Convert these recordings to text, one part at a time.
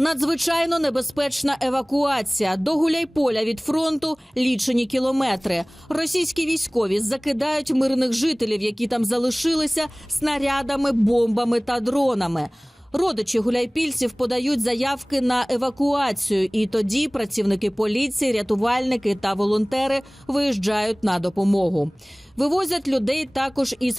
Надзвичайно небезпечна евакуація до Гуляйполя від фронту лічені кілометри. Російські військові закидають мирних жителів, які там залишилися, снарядами, бомбами та дронами. Родичі гуляйпільців подають заявки на евакуацію, і тоді працівники поліції, рятувальники та волонтери виїжджають на допомогу. Вивозять людей також із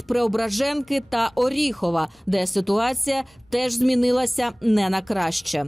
Преображенки та Оріхова, де ситуація теж змінилася не на краще.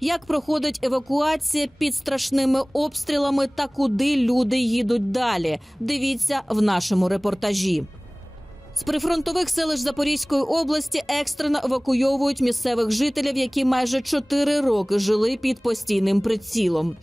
Як проходить евакуація під страшними обстрілами та куди люди їдуть далі? Дивіться в нашому репортажі. З прифронтових селищ Запорізької області екстрено евакуйовують місцевих жителів, які майже чотири роки жили під постійним прицілом.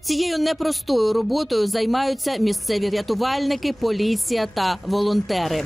Цією непростою роботою займаються місцеві рятувальники, поліція та волонтери.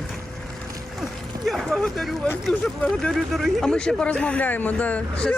Я благодарю вас, дуже благодарю, дорогі. А ми ще порозмовляємо. Да. Ще...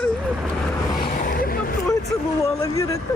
Я вам ноги цілувала, вірите?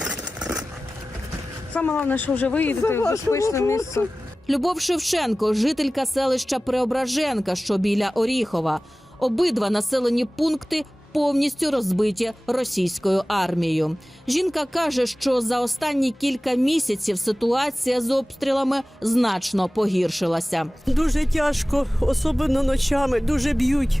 Саме головне, що вже виїдете в безпечне місце. Любов Шевченко, жителька селища Преображенка, що біля Оріхова. Обидва населені пункти повністю розбиті російською армією. Жінка каже, що за останні кілька місяців ситуація з обстрілами значно погіршилася. Дуже тяжко, особливо ночами, дуже б'ють.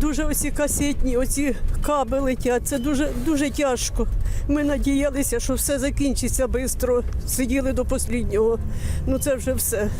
Дуже оці касетні, оці каби летять. Це дуже, дуже тяжко. Ми надіялися, що все закінчиться швидко. Сиділи до останнього. Ну це вже все.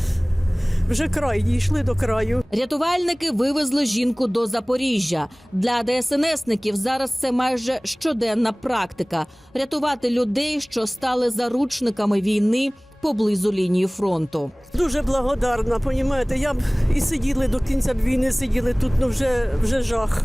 Вже край, дійшли до краю. Рятувальники вивезли жінку до Запоріжжя. Для ДСНСників зараз це майже щоденна практика рятувати людей, що стали заручниками війни поблизу лінії фронту. Дуже благодарна, понімаєте. Я б і сиділи до кінця б війни, сиділи тут, ну вже, вже жах.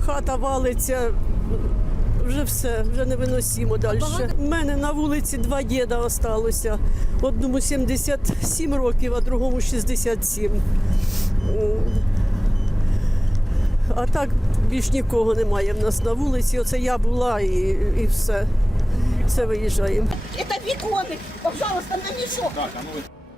Хата валиться, вже все, вже невиносимо далі. У мене на вулиці два діда осталося. Одному 77 років, а другому 67. А так більш нікого немає в нас на вулиці. Оце я була і, і все. Все виїжджаємо. Это беконы. Пожалуйста, на мешок.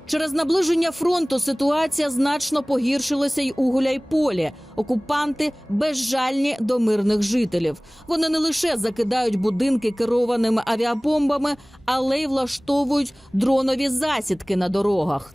Через наближення фронту ситуація значно погіршилася й у Гуляйполі. Окупанти безжальні до мирних жителів. Вони не лише закидають будинки керованими авіабомбами, але й влаштовують дронові засідки на дорогах.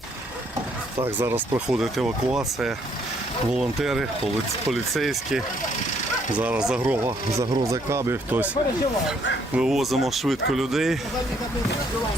Так, зараз проходить евакуація. Волонтери, поліцейські. Зараз загроза, загроза кабів. Тобто вивозимо швидко людей.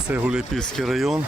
Це Гуляйпільський район.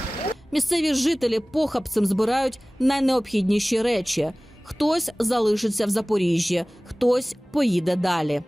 Місцеві жителі похабцем збирають найнеобхідніші речі. Хтось залишиться в Запоріжжі, хтось поїде далі.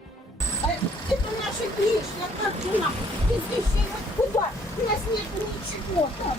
А Это наши вещи. А как же нам? Без вещей мы куда? У нас нет ничего там.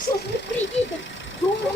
Что ж мы приедем? Дома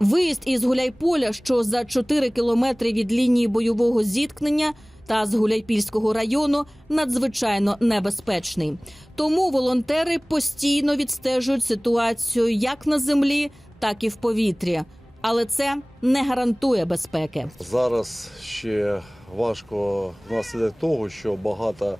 Виїзд із Гуляйполя, що за 4 кілометри від лінії бойового зіткнення, та з Гуляйпільського району надзвичайно небезпечний. Тому волонтери постійно відстежують ситуацію як на землі, так і в повітрі. Але це не гарантує безпеки. Зараз ще важко внаслідок того, що багато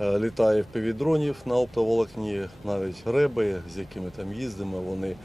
е, літає впівдронів на оптоволокні, навіть реби, з якими там їздимо, вони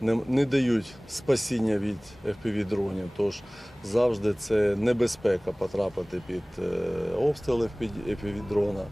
не, не дають спасіння від FPV-дронів. Тож завжди це небезпека потрапити під е, обстріли FPV-дрона.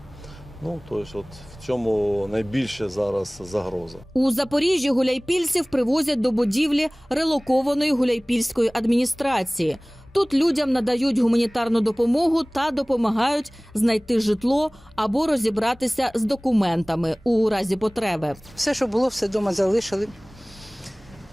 Ну, тобто, от в цьому найбільше зараз загроза. У Запоріжжі гуляйпільців привозять до будівлі релокованої гуляйпільської адміністрації. Тут людям надають гуманітарну допомогу та допомагають знайти житло або розібратися з документами у разі потреби. Все, що було, все вдома залишили.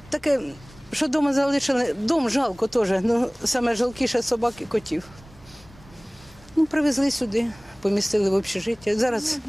Таке, що вдома залишили, дом жалко теж, ну саме жалкіше собак і котів. Ну, привезли сюди, помістили в общежиття. Зараз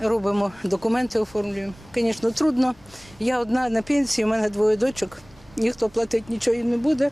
робимо документи, оформлюємо. Звісно, трудно. Я одна на пенсії, у мене двоє дочок, ніхто платити нічого їм не буде.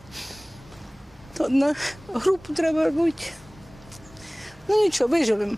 То на групу треба робити. Ну нічого, виживемо.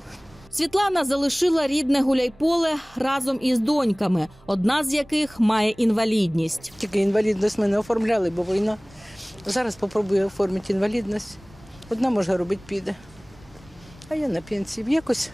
Світлана залишила рідне гуляйполе разом із доньками, одна з яких має інвалідність. Тільки інвалідність ми не оформляли, бо війна. Зараз спробую оформити інвалідність. Одна може робити піде. А я на пенсії. Якось.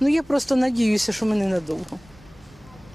Ну я просто надіюся, що ми ненадовго.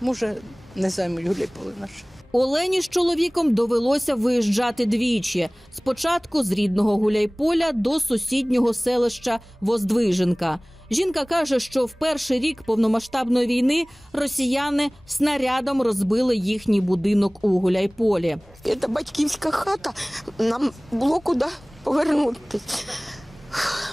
Може, не займуть гуляй поле наше. Олені з чоловіком довелося виїжджати двічі. Спочатку з рідного Гуляйполя до сусіднього селища Воздвиженка. Жінка каже, що в перший рік повномасштабної війни росіяни снарядом розбили їхній будинок у Гуляйполі. Це батьківська хата, нам було куди повернутися.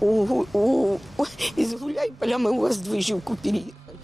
У, у, у, із Гуляйполя ми у Воздвижівку переїхали.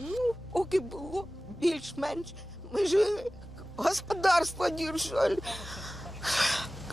Ну, поки було більш-менш, ми жили, господарство держали,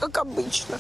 як обично,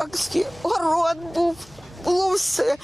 як всі, город був, було все.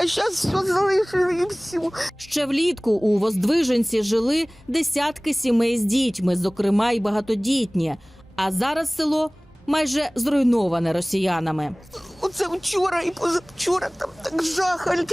А зараз все залишили і все. Ще влітку у Воздвиженці жили десятки сімей з дітьми, зокрема й багатодітні. А зараз село майже зруйноване росіянами. Оце вчора і позавчора там так жахали,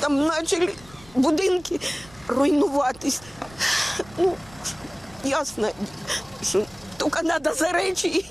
там почали будинки руйнуватись. Ну, ясно, що тільки треба за речі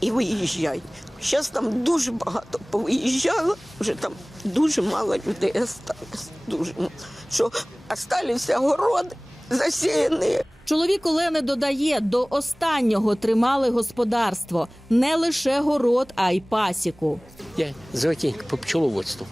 і, виїжджай. Зараз там дуже багато повиїжджало, вже там дуже мало людей залишилось. Дуже. мало. Що залишилися городи засіяні. Чоловік Олени додає, до останнього тримали господарство не лише город, а й пасіку. Я золотенько по пчеловодству.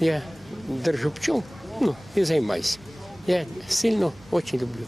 Я держу пчел, ну, і займаюся. Я сильно дуже люблю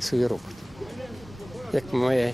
свою роботу. Як моя е,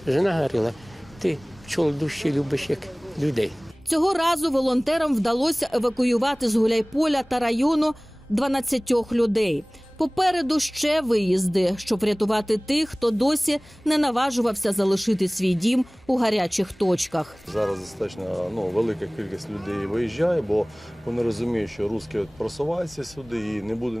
жена говорила, ти пчол душі любиш як людей. Цього разу волонтерам вдалося евакуювати з Гуляйполя та району 12 людей. Попереду ще виїзди, щоб врятувати тих, хто досі не наважувався залишити свій дім у гарячих точках. Зараз достатньо ну, велика кількість людей виїжджає, бо вони розуміють, що русські просуваються сюди і не буде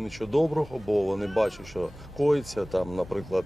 нічого доброго, бо вони бачать, що коїться. Там, наприклад,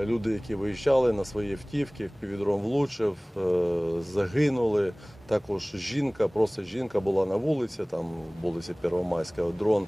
люди, які виїжджали на свої автівки, в півдрон влучив, е, загинули. Також жінка, просто жінка була на вулиці, там вулиця Первомайська, дрон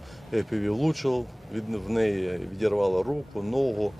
влучив, від, в неї відірвало руку, ногу.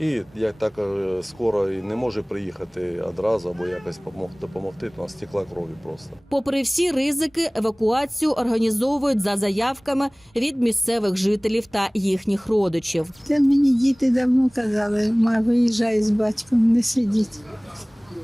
І як так е, скоро і не може приїхати одразу або якось помог- допомогти, то вона стекла крові просто. Попри всі ризики, евакуацію організовують за заявками від місцевих жителів та їхніх родичів. Та мені діти давно казали, ма, виїжджай з батьком, не сидіть.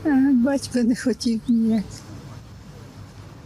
А батько не хотів ніяк.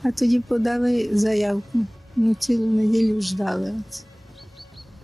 А тоді подали заявку. Ну, цілу неділю ждали.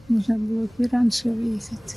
Можна було б і раніше виїхати.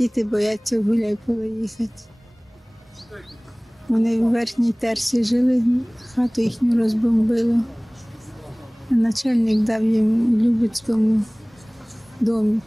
Діти бояться гуляй їхати. Вони в верхній терсі жили, хату їхню розбомбило. Начальник дав їм в Любецькому домі.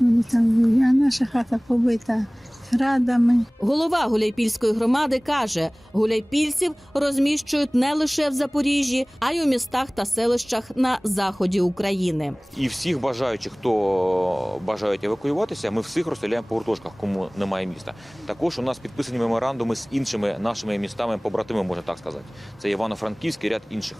Вони там були, а наша хата побита градами. Голова Гуляйпільської громади каже, гуляйпільців розміщують не лише в Запоріжжі, а й у містах та селищах на заході України. І всіх бажаючих, хто бажають евакуюватися, ми всіх розстріляємо по гуртожках, кому немає міста. Також у нас підписані меморандуми з іншими нашими містами, побратими, можна так сказати. Це Івано-Франківський ряд інших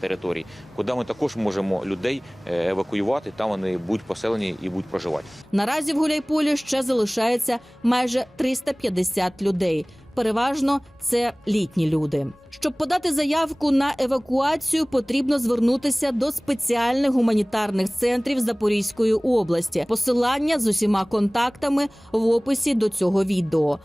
територій, куди ми також можемо людей е, евакуювати. Там вони будуть поселені і будуть проживати. Наразі в Гуляйполі ще залишається майже 350 людей. Переважно це літні люди. Щоб подати заявку на евакуацію, потрібно звернутися до спеціальних гуманітарних центрів Запорізької області. Посилання з усіма контактами в описі до цього відео,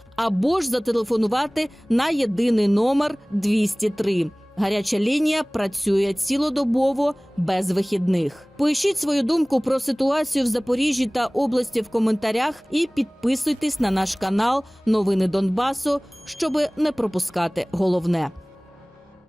або ж зателефонувати на єдиний номер 203. Гаряча лінія працює цілодобово без вихідних. Пишіть свою думку про ситуацію в Запоріжжі та області в коментарях і підписуйтесь на наш канал Новини Донбасу, щоби не пропускати головне.